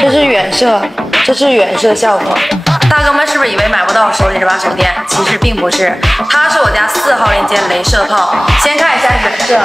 这是远射，这是远射效果。大哥们是不是以为买不到手里这把手电？其实并不是，它是我家四号链接镭射炮。先看一下远射，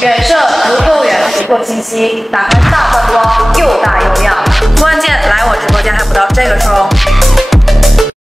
远射足够远，足够清晰，打开大灯光，又大又亮。关键来我直播间还不到这个时候。